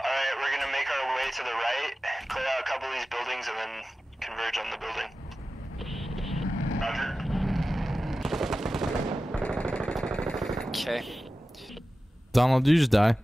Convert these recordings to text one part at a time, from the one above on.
Alright, we're gonna make our way to the right, clear out a couple of these buildings, and then converge on the building. Roger. Okay. Donald, you just die.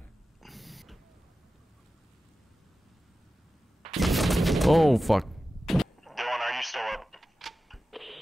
Oh, fuck. Dylan, are you still up?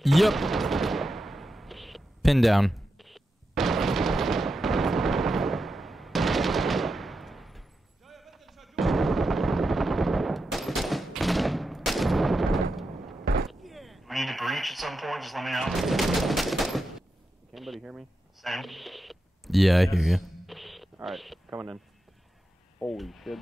Yep. Pin down. We breach at some point, just let me know. Can anybody hear me? Same. Yeah, I hear you. Alright, coming in. Holy shit.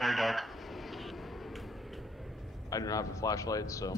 Very dark. I do not have a flashlight, so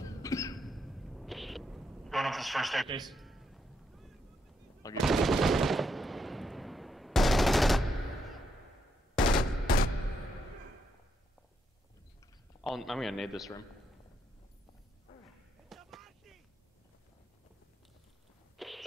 Going up this first staircase. I'll give you. I'll, I'm gonna nade this room.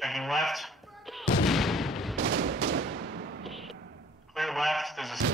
Checking left. Clear left. There's a.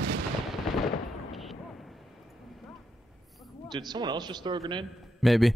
Did someone else just throw a grenade? Maybe.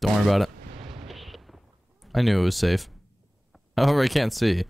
Don't worry about it. I knew it was safe. However, I can't see.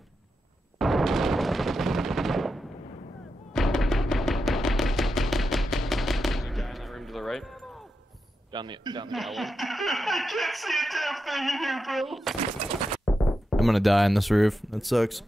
I'm gonna die on this roof. That sucks.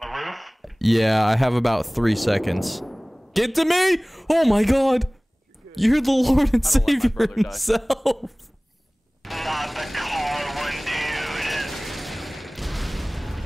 On the roof. Yeah, I have about three seconds. Get to me! Oh my god! You're the Lord and I don't let my Savior himself! Not the car one, dude.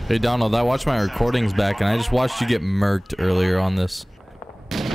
Hey Donald, I watched my recordings back and I just watched you get murked earlier on this. On you, on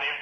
you.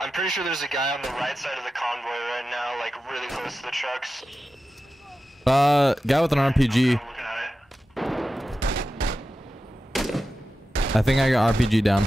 I'm pretty sure there's a guy on the right side of the convoy right now, like really close to the trucks. Uh, guy with an RPG. I'm looking at it. I think I got RPG down.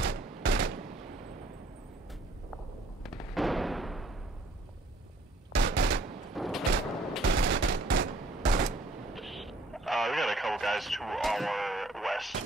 Uh, we got a couple guys to our west.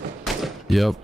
Yep.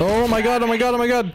Oh my god, oh my god, oh my god!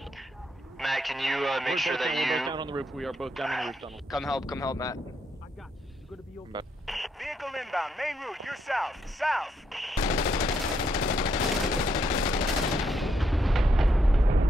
Matt, can you uh, make We're sure that you... We're both down on the roof. We are both down on the roof tunnel. Come help, come help, Matt. I got. Vehicle inbound, main route, you're south, south.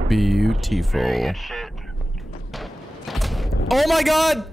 Beautiful. Oh my god!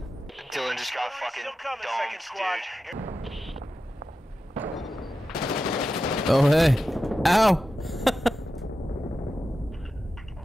Dylan just got fucking Still coming, second domed, dude. Oh hey. Ow!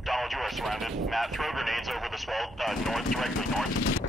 Donald, you are surrounded. Matt, throw grenades over this wall, uh, directly north.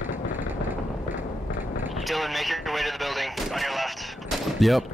Dylan, make your way to the building on your left. Yep.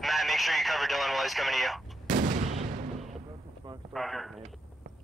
Matt, make sure you cover Dylan while he's coming to you.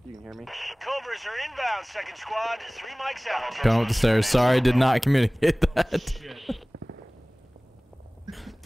You can hear me? Cobras are inbound, second squad. Three mikes out. Going up the stairs. Sorry, I did not communicate that.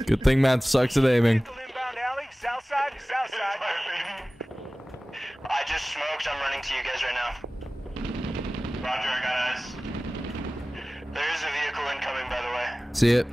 Good thing Matt sucks at aiming. Vehicle inbound alley, south side, south side. I just smoked. I'm running to you guys right now. Roger, I got eyes. There is a vehicle incoming, by the way. See it?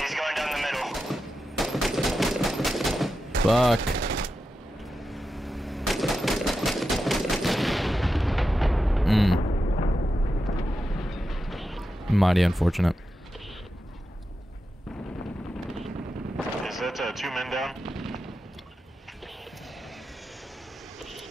He's going down the middle. Fuck. Hmm. Mighty unfortunate. Is that uh, two men down?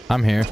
I'm here.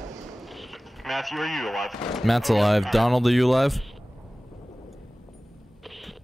Matthew, are you alive? Matt's alive. Donald, are you alive?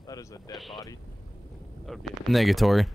That is a dead body. That would be a Negatory.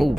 Oh.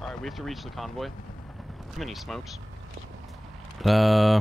Alright, we have to reach the convoy. Too many smokes. Uh.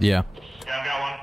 Yeah. Yeah, I've got one.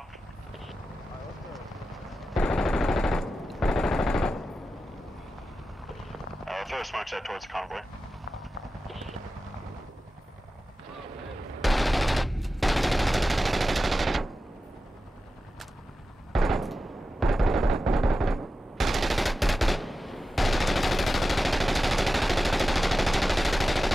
throw a smoke set towards the convoy.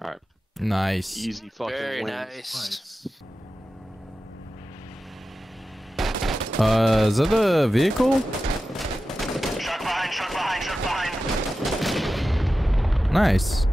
All right, Nice. easy fucking Very win. nice. Uh, is that a vehicle? Truck behind, truck behind, truck behind. Nice.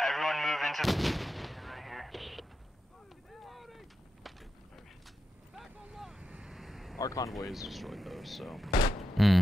Everyone move into right here. Our convoy is destroyed though, so Hmm.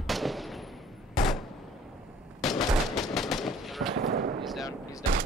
He's down. He's down.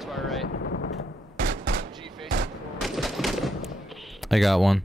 To our right. G facing forward. I got one.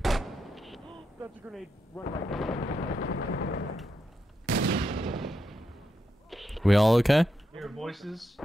We all okay? Hear voices.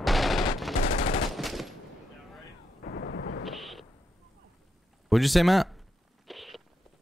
What'd you say, Matt?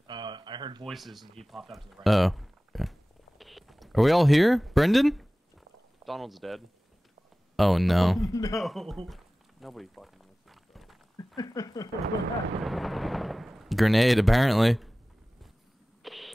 Uh, I heard voices and he popped out to the right. Oh. Okay. Are we all here? Brendan? Donald's dead. Oh no. no. Nobody fucking listens. Grenade, apparently.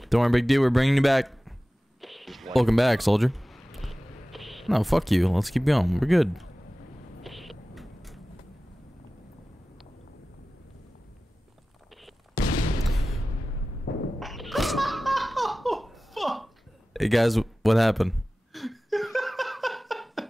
Don't worry, big deal. We're bringing you back. Welcome back, soldier. No, fuck you. Let's keep going. We're good. oh, fuck. Hey guys, what happened? I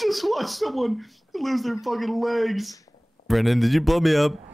just watched someone lose their fucking legs. Brendan, did you blow me up?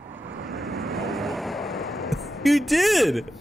you did.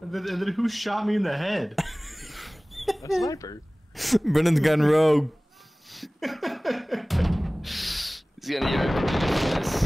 And then, and then who shot me in the head? A sniper. Brendan's gone rogue. He's gonna get our this.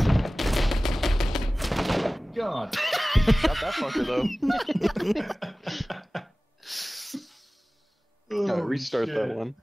God. Got that fucker though. Gotta Oh, restart that one.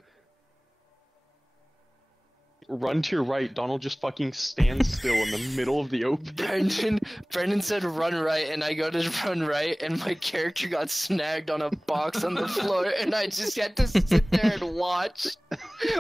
Run to your right. Donald just fucking stands still in the middle of the open. Brendan, Brendan said run right, and I go to run right, and my character got snagged on a box on the floor, and I just had to sit there and watch,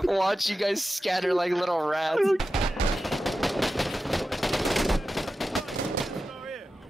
watch you guys scatter like little rats.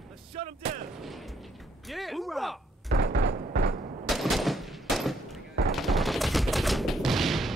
Let's shut him down. Get in. Hoorah!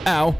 Ow.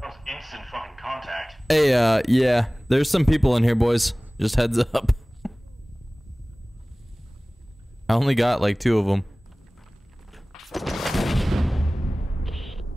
That was instant fucking contact. Hey, uh, yeah. There's some people in here, boys. Just heads up. I only got like two of them.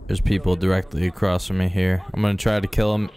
There's people directly across from me here. I'm gonna try to kill them.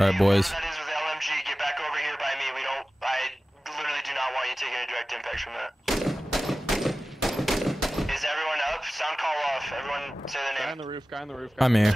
All right, boys. That is with LMG. Get back over here by me. We don't. I literally do not want you taking a direct impact from that. Is everyone up? Sound call off. Everyone say Guy on the roof. Guy on the roof. Guy I'm here.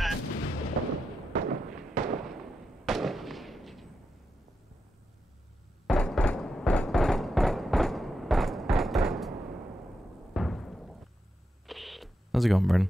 How's it going, Brendan?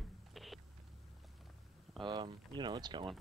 Um, you know it's going.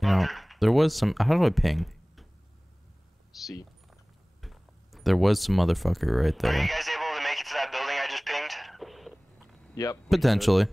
You know, there was some. How do I ping? C. There was some motherfucker right Are you there. guys able to make it to that building I just pinged? Yep. we good. Potentially. It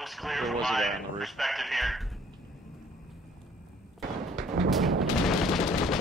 looks clear There from was a guy my on the roof. perspective here.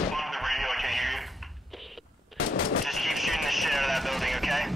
On the radio, I can't hear you. Just keep shooting the shit out of that building, okay?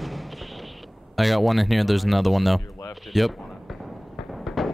I got one in here. There's another one though. To your left if Yep. you wanna-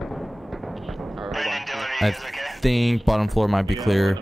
Alright, hold Brandon, on. Dylan, are you I think bottom floor might be clear.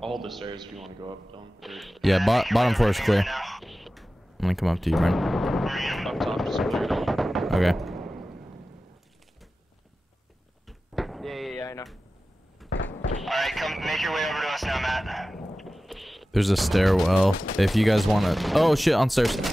Hold the stairs if you want to go up, Yeah, bo bottom floor is clear. I'm gonna come up to you. Where are you? up top, just clear it out. Okay. Yeah, yeah, yeah, I know. Alright, come make your way over to us now, Matt. There's a stairwell. If you guys want to. Oh shit! On stairs. Cross.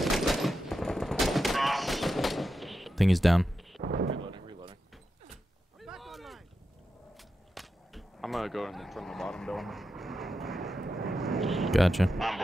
I think he's down. Reloading, reloading. I'm gonna go in from the bottom door. Gotcha. I'm.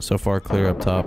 So far, clear up top.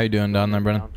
How you doing down there, Brennan?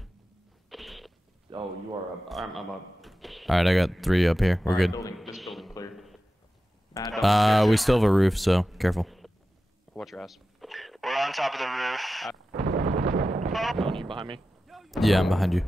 Oh, you are up. I'm, I'm up. All right, I got three up here. We're Alright, good. Building, this building clear. Uh, we still have a roof, so careful. watch your ass. We're on top of the roof. On you behind me. Yeah, I'm behind you.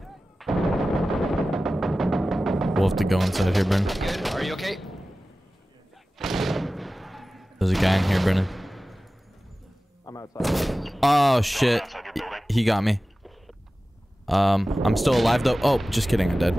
We'll have to go inside here, Brennan. Good. Are you okay? There's a guy in here, Brennan. I'm outside. Oh shit, Outside your he got me. Um, I'm still alive though. Oh, just kidding, I'm dead.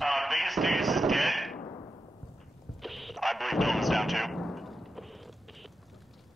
Uh, biggest is dead. I believe building's down too.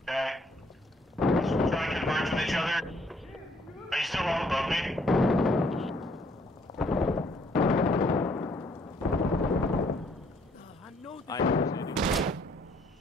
Okay. Try and converge with each other. Are you still up above me? I am standing.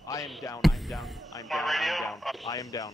I am down. I'm down. I'm down. I'm down. I am down.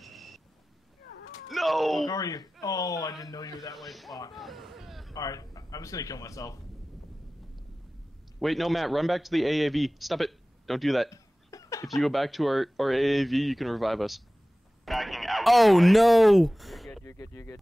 How are you? Oh, I didn't know you were that way. Fuck. Alright, I'm just gonna kill myself. Wait, no, Matt. Run back to the AAV. Stop it. Don't do that. If you go back to our, our AAV, you can revive us. Backing out. Oh no! You're good. You're good. You're good.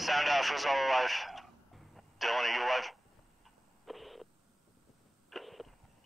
Sound off. Who's all alive? Dylan, are you alive?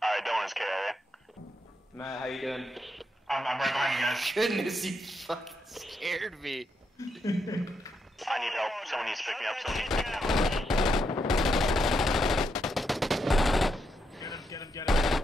Alright, Dylan's KIA. Matt, how you doing? I'm, I'm right behind you guys. Goodness, you fucking scared me. I need help. Someone needs to pick me up. Someone needs to pick me up. Get him, get him, get him.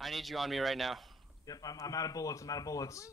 I need you on me right now. Yep, I'm, I'm out of bullets, I'm out of bullets.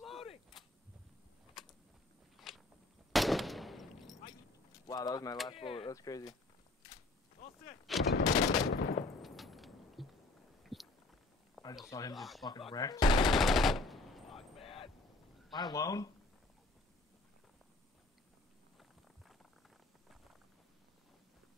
Wow, that was my last bullet. That's crazy. I just saw him get fucking wrecked. Am I alone?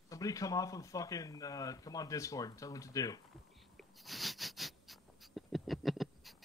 Somebody come off of fucking, uh, come on Discord and tell me what to do.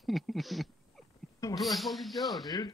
Where do I fucking go, dude?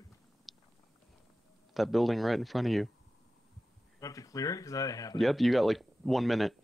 That building right in front of you. Do I have to clear it? Because that happening. Yep, you got like one minute.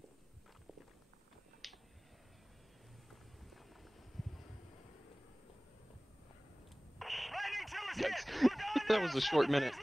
Lightning 2 is hit. We're going That was a short minute.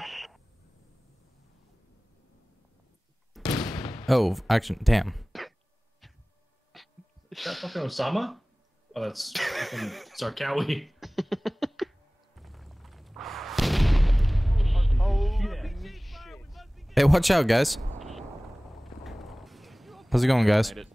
Oh, action! Damn. Is that fucking Osama? Oh, that's fucking Zarqawi. Hey, watch out, guys. How's it going, guys? Made it.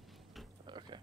Okay.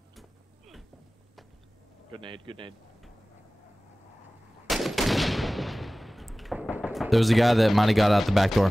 Good nade. Good nade. There was a guy that might have got out the back door.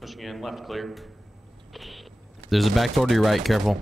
Pushing in. Left clear. There's a back door to your right. Careful.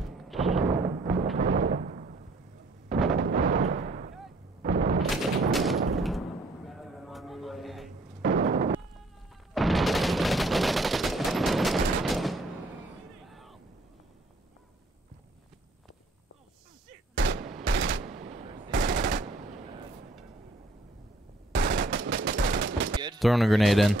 Good. Throwing a grenade in. More,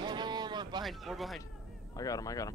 more, more, more behind. More behind. I got him. I got him.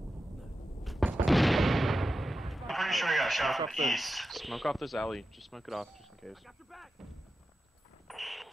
I'm pretty sure I got shot Smoke from off the east. this. Smoke off this alley. Just smoke it off, just in case.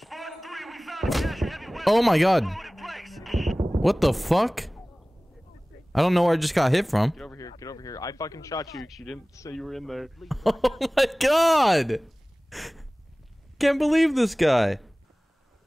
Spartan 3, we found a cache of heavy weapons. Oh my god. Load in place. What the fuck? I don't know where I just got hit from. Get over here. Get over here. I fucking shot you because you didn't say you were in there. Oh my god! Can't believe this guy.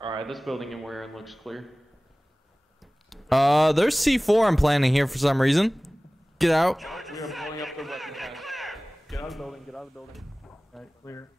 All right, this building and we're in looks clear. Uh, there's C4 I'm planning here for some reason. Get out. Get out of the building. Get out of the building. Alright, clear.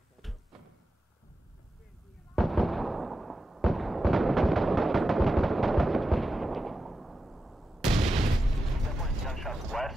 West.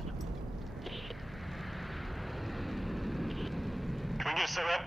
Can we get a sit rep?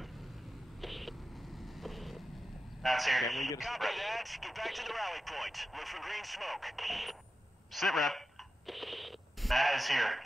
That's here. Can we get a Copy that. Get back to the rally point. Look for green smoke. Sit rep. Matt is here.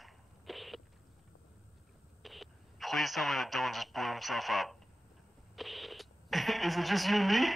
Tell me that Dylan just blew himself up. is it just you and me?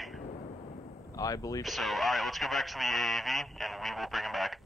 I believe So, alright, let's go back to the AAV and we will bring him back.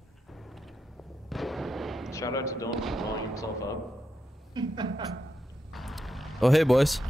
Shout out to Dylan for blowing himself up. Oh, hey, boys.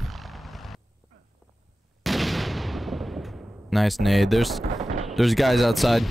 Nice nade. There's, there's guys outside,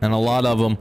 and a lot of them.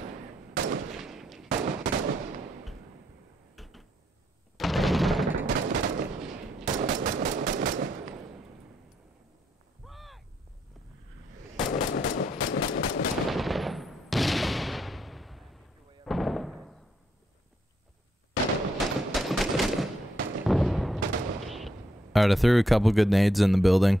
All right, I threw a couple good nades in the building.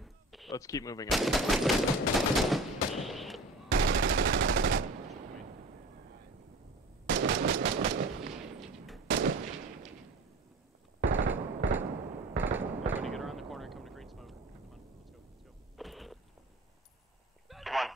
Let's keep moving on. Everybody get around the corner and come to green smoke. Come on, let's go, let's go. Come on.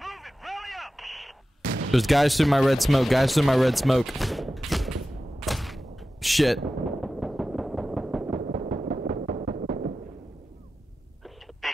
Move it. Rally up. There's guys through my red smoke. Guys through my red smoke. Shit. Be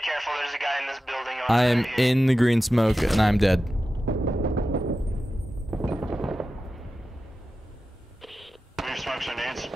careful, there's a guy in this building. on I am in the green smoke, and I'm dead. Move smokes or nades.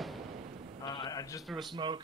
Uh, I, I just threw a smoke.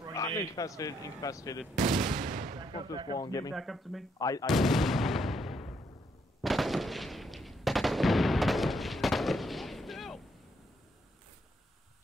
Throwing I'm incapacitated, incapacitated. Back up, to back up to me, me. back up to me. I, I.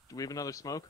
Do we have another smoke?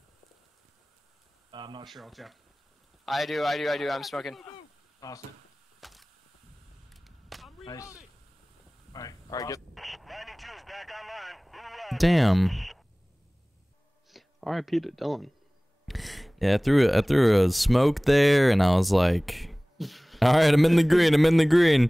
Uh, I'm not sure. I'll check. I do, I do, I do. I'm smoking. Toss it. Nice. Alright. Alright, get. 92 is back online. Ooh, Damn. R.I.P. to Dylan. Yeah, I threw a, I threw a smoke there, and I was like, "All right, I'm in the green. I'm in the green."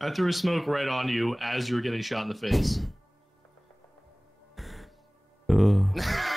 I threw a smoke right on you as you were getting shot in the face. Ugh.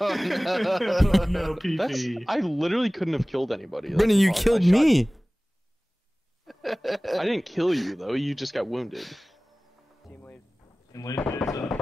oh, no. no That's. PP. I literally couldn't have killed anybody. That's Brendan, you fucked. I killed shot- me. I didn't kill you though. You just got wounded. And Lane is uh, fucking no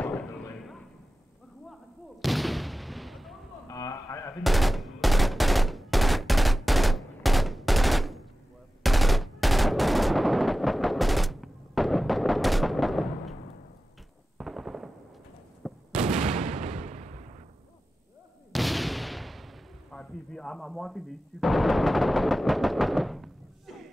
Alright, PP, I'm, I'm watching these two.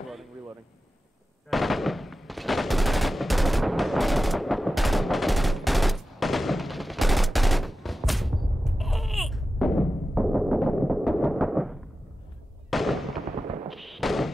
Reloading, reloading.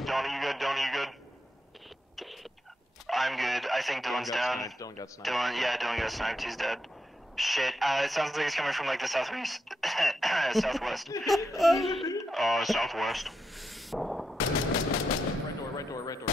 Don, are you good? Don, are you good? I'm good. I think Dylan's Got down. sniped, Dylan got sniped. Dylan, yeah, Dylan got sniped. He's dead. Shit. Uh, it sounds like it's coming from like the southwest. southwest. Uh, southwest. Right door, right door, right door.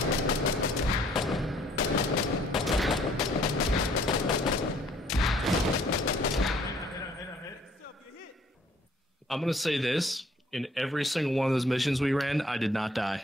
I'm gonna say this: in every single one of those missions we ran, I did not die.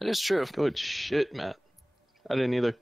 That is true. Good shit, Matt. I didn't either.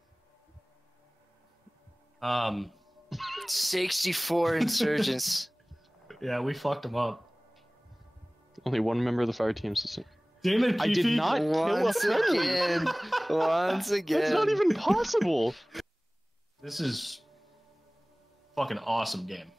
Um, 64 insurgents. yeah, we fucked them up. Only one member of the fire team system. Damn it, I did not kill a Once friendly. again. Once again. That's not even possible. This is fucking awesome game.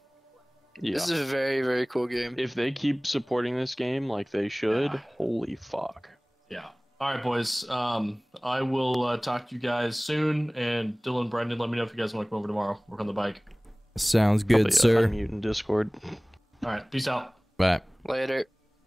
yeah. This is a very, very cool game. if they keep supporting this game like they should, Yeah. holy fuck. Yeah. All right, boys. Um, I will uh, talk to you guys soon. And Dylan, Brendan, let me know if you guys want to come over tomorrow. Work on the bike. Sounds good, Probably, uh, sir. unmute in Discord. All right. Peace out. Bye. Later.